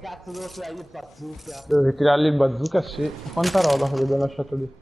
Cazzo devo tirare il bazooka. Devi tirargli il bazooka, sì. Quanta roba che abbiamo lasciato lì.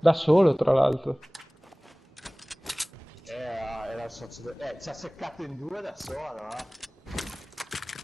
Da solo, tra l'altro. Eh, era il socio... Eh, ci ha seccato in due da solo, eh.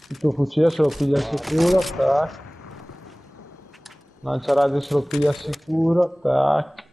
Il tuo fucile se lo piglia al sicuro, tac. Lanciarazzi se lo piglia al sicuro, tac.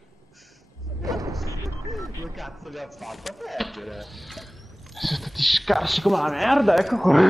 Che cazzo gli ha fatto a perdere? Siamo stati scarsi come la merda, ecco qua.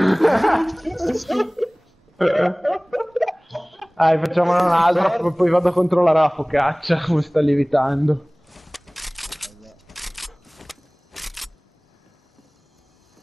Dai, facciamone un'altra, poi- poi vado a controllare la focaccia, come sta lievitando.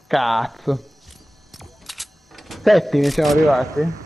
Cazzo. Settimi siamo arrivati?